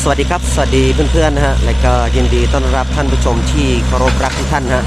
สวัสดีครับ สวัสดีเพื่อนๆนะฮะ และก็ยินดีต้อนรับท่านผู้ชมที่เคารพรักทุกท่านนะฮะ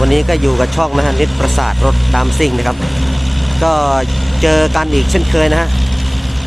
วันนี้ก็อยู่กับช่องนะฮะนิดประสาทรถตามซิ่งนะครับ ก็เจอกันอีกเช่นเคยนะฮะ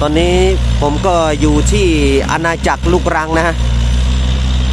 ตอนนี้ผมก็อยู่ที่อาณาจักรลูกรังนะฮะ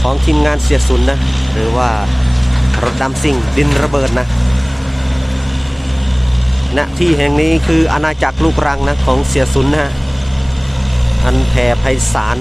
ของทีมงานเสียสุนนะ หรือว่ารถดำซิ่งดินระเบิดนะณที่แห่งนี้คืออาณาจักรลูกรังนะของเสียสุนนะฮะ อันแผ่ไพศาล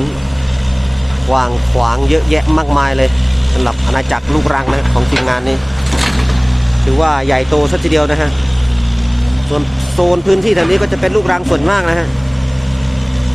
กว้างขวางเยอะแยะมากมายเลยสำหรับอาณาจักรลูกรังนะของทีมงานนี้ถือว่าใหญ่โตสักทีเดียวนะฮะส่วนโซนพื้นที่แถวนี้ก็จะเป็นลูกรังส่วนมากนะฮะ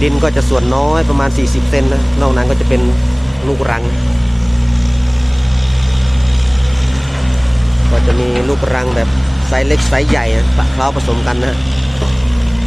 ดินก็จะส่วนน้อยประมาณ 40 เซนนะนอกนั้นก็จะเป็นลูกรัง ก็จะมีลูกรังแบบไซส์เล็กไซส์ใหญ่นะปะเคล้าผสมกันนะฮะ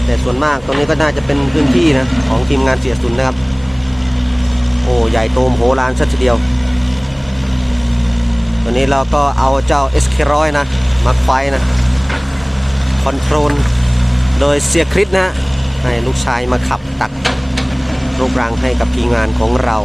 แต่ส่วนมากตรงนี้ก็น่าจะเป็นพื้นที่นะของทีมงานเสียสุนนะครับ โอ้ใหญ่โตมโหฬารสักทีเดียวตัวนี้เราก็เอาเจ้า s k 1 0 0นะมาไฟนะคอนโทรลโดยเสียคริสนะให้ลูกชายมาขับตักลูกรังให้กับทีมงานของเรา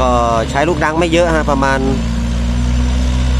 ก็ใช้ลูกรังไม่เยอะฮะประมาณ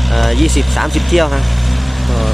เอ่อ20-30 เที่ยวฮะ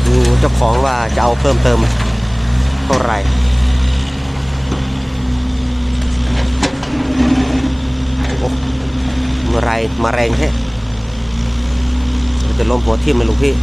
ดูเจ้าของว่าจะเอาเพิ่มเติม เท่าไหร่โอ้ มาไรมาแรงแท้จะล้มหัวทิ่มเลยลูกพี่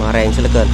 มาแรงซะเหลือเกิน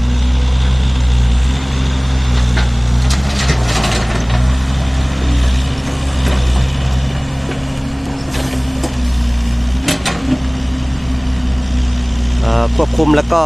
เอ่อควบคุมแล้วก็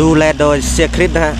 ดูแลโดยเสียคริสนะฮะ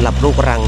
หลับลูกรัง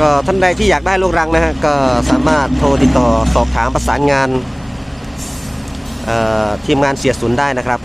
ก็ท่านใดที่อยากได้ลูกรังนะฮะก็สามารถโทรติดต่อสอบถามประสานงานทีมงานเสียศูนย์ได้นะครับ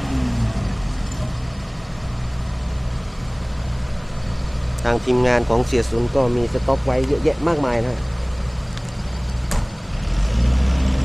ทางทีมงานของเสียศูนย์ก็มีสต็อกไว้เยอะแยะมากมายนะฮะ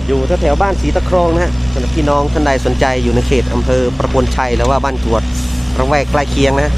อยู่แถวๆบ้านศรีตะครองนะฮะสำหรับพี่น้องท่านใดสนใจอยู่ในเขตอำเภอประพลชัยหรือว่าบ้านกรวดระแวกใกล้เคียงนะ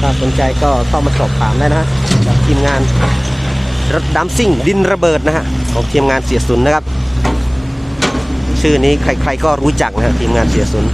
ถ้าสนใจก็เข้ามาสอบถามได้นะฮะจากทีมงาน รถดำซิ่งดินระเบิดนะฮะของทีมงานเสียสุนนะครับ ชื่อนี้ใครๆก็รู้จักนะฮะทีมงานเสียสุน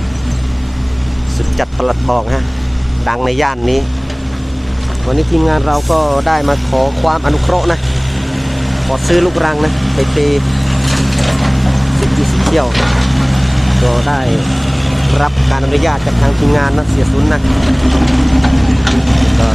สุดจัดประหลัดบอกฮะดังในย่านนี้ วันนี้ทีมงานเราก็ได้มาขอความอนุเคราะห์นะขอซื้อลูกรังนะไปเปสิบยี่สิบเที่ยว ก็ได้รับการอนุญาตจากทางทีมงานนะเสียสุนนะ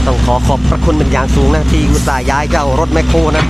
ต้องขอขอบพระคุณเป็นอย่างสูงนะที่อุตส่าห์ย้ายเจ้ารถแมคโครนะ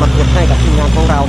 มาเก็บให้กับทีมงานของเรา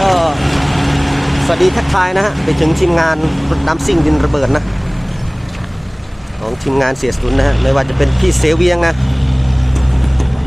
ก็สวัสดีทักทายนะฮะไปถึงทีมงานรถน้ำซิ่งดินระเบิดนะ ของทีมงานเสียสุนนะฮะไม่ว่าจะเป็นพี่เสเวียงนะ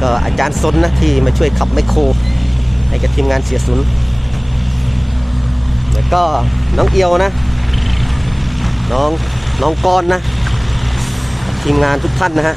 ก็อาจารย์ซนนะที่มาช่วยขับไมคโครให้กับทีมงานเสียสุนแล้วก็น้องเอียวนะ น้องน้องกอนนะ ทีมงานทุกท่านนะฮะ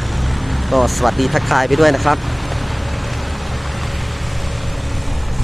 ก็สวัสดีทักทายไปด้วยนะครับ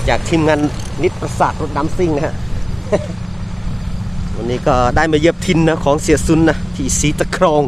จากทีมงานนิดประสาทรถดำซิ่งนะฮะวันนี้ก็ได้มาเยียบทินนะของเสียสุนนะที่สีตะครอง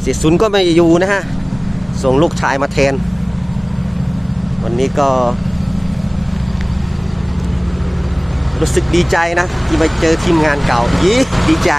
เสียสุนก็ไม่อยู่นะฮะส่งลูกชายมาแทน วันนี้ก็ รู้สึกดีใจนะ ที่มาเจอทีมงานเก่ายี่ดีใจ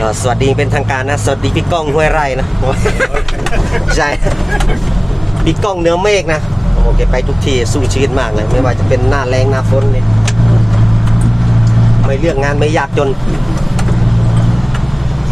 ก็สวัสดีเป็นทางการนะ สวัสดีพี่ก้องห้วยไร่นะใช่พี่ก้องเนื้อเมฆนะโอ้แกไปทุกที่สู้ชีวิตมากเลย ไม่ว่าจะเป็นหน้าแรงหน้าฝนเนี่ยไม่เลือกงานไม่ยากจน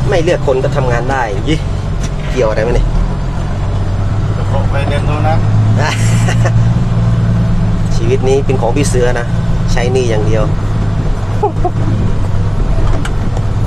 ไม่เลือกคนก็ทำงานได้ยี่ เกี่ยวอะไรไหมเนี่ยจะโปะไปเดินโน่นนะชีวิตนี้เป็นของพี่เสือนะ ใช้หนี่อย่างเดียว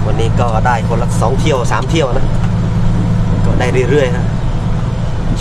วันนี้ก็ได้คนละสองเที่ยวสามเที่ยวนะ ก็ได้เรื่อยๆฮะ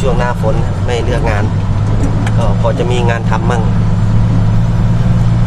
ช่วงหน้าฝนไม่เลือกงาน ก็พอจะมีงานทำมั่ง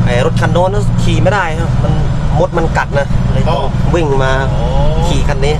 ไอ้รถคันโน้นขี่ไม่ได้ครับมันมดมันกัดนะเลยต้องวิ่งมาโอ้ขี่คันนี้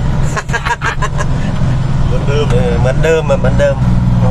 เหมือนเดิมเออเหมือนเดิมอะเหมือนเดิมโอ้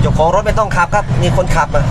เจ้าของรถไม่ต้องขับครับนี่คนขับอะ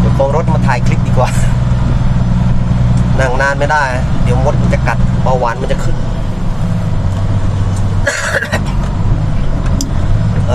เจ้าของรถมาถ่ายคลิปดีกว่า นั่งนานไม่ได้ เดี๋ยวมดมันจะกัดเบาหวานมันจะขึ้น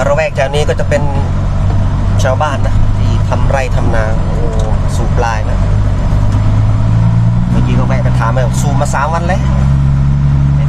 ระแวกแถวนี้ก็จะเป็นชาวบ้านนะที่ทำไร่ทำนาโอ้สู่ปลายนะเมื่อกี้ก็แวะไปถามไปสูบมาสามวันแล้ว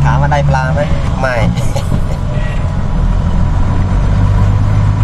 ถามว่าได้ปลาไหมไม่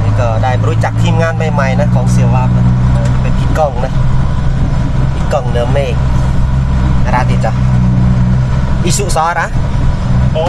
นี่ก็ได้รู้จักทีมงานใหม่ๆนะของเสียวาบนะเป็นพี่ก้องนะพี่ก้องเนื้อเมฆราติจ้ะอิสุซอระโอ้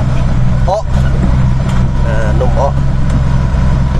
โอะอ่าหนุ่มโอะ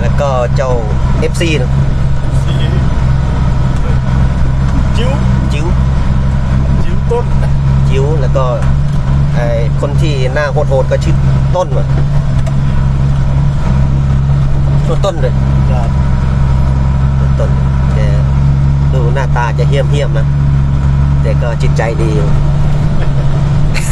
แล้วก็เจ้า FC นะสีจิ้วจิ๋วจิ้วต้นจิ๋วแล้วก็ไอ้ คนที่หน้าโหดๆก็ชื่อต้นว่ะต้นต้นเลยครับต้นต้นแกดูหน้าตาจะเหี้ยมเหี้ยมๆนะแต่ก็จิตใจดีอยู่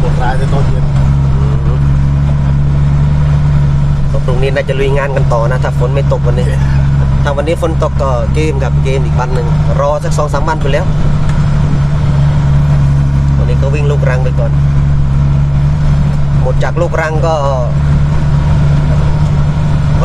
ปวดร้ายจะตอนเย็นอืมก็พรุ่งนี้น่าจะลุยงานกันต่อนะ ถ้าฝนไม่ตกวันนี้ ถ้าวันนี้ฝนตกก็เกมกับเกมอีกวันหนึ่งรอสักสองสามวันไปแล้ววันนี้ก็วิ่งลูกรังไปก่อน หมดจากลูกรังก็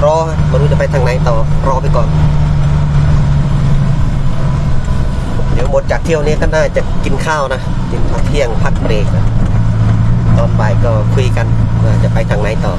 รอไม่รู้จะไปทางไหนต่อรอไปก่อน เดี๋ยวหมดจากเที่ยวนี้ก็น่าจะกินข้าวนะกินพักเที่ยงพักเบรกนะตอนบ่ายก็คุยกันว่าจะไปทางไหนต่อ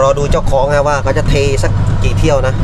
รอดูเจ้าของนะว่าเขาจะเทสักกี่เที่ยวนะ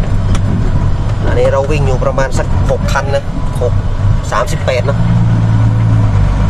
อันนี้เราวิ่งอยู่ประมาณสักหกคันนะหกสามสิบแปดนะ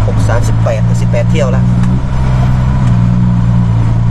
หกสามสิบแปดสิบแปดเที่ยวแล้ว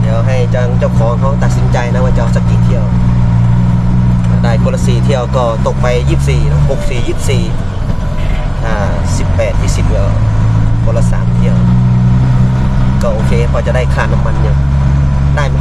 เดี๋ยวให้จังเจ้าของเขาตัดสินใจนะว่าจะเอาสักกี่เที่ยว ได้คนละสี่เที่ยวก็ตกไปยี่สี่นะหกสี่ยี่สี่อ่าสิบแปดยี่สิบก็คนละสามเที่ยว ก็โอเค พอจะได้ค่าน้ำมันยู่ได้ไหม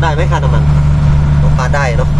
ได้ไหมค่าน้ำมันผมพาได้เนาะ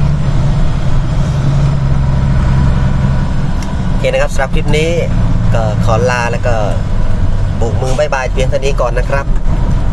โอเคนะครับสำหรับคลิปนี้ก็ขอลาแล้วก็โบกมือบายบายเพียงเท่านี้ก่อนนะครับ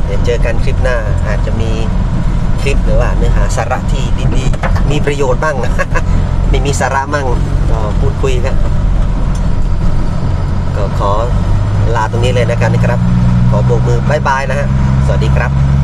เดี๋ยวเจอกันคลิปหน้าอาจจะมีคลิปหรือว่าเนื้อหาสาระที่ดีๆ มีประโยชน์บ้างไม่มีสาระมั่งก็พูดคุยกันก็ขอลาตรงนี้เลยนะครับนะครับ ขอโบกมือบายบายนะฮะ สวัสดีครับ